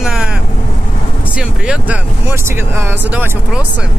Собственно, всем привет, да. Можете э, задавать вопросы.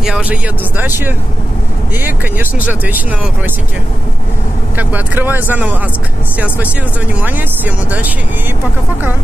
Я уже еду с дачи и, конечно же, отвечу на вопросики. Как бы открываю заново АСК. Всем спасибо за внимание, всем удачи и пока-пока.